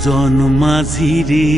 সুজন মাঝি রে।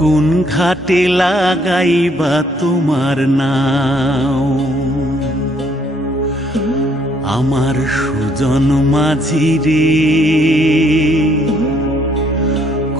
কোন ঘাটে লাগাইবা তোমার নাও আমার সুজন মাঝি রে।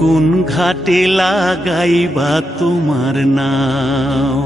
কোন ঘাটে লাগাইবা তোমার নাও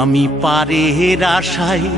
আমি পারের আশায়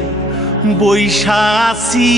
বৈশাসি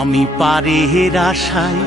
আমি পারের আশায়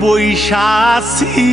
বৈশাসি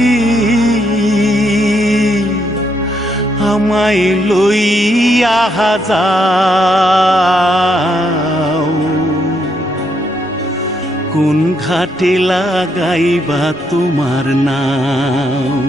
আমায় লইয়া যাও। কোন ঘাটে লাগাইবা তোমার নাও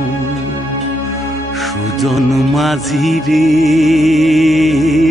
সুজন মাঝি রে।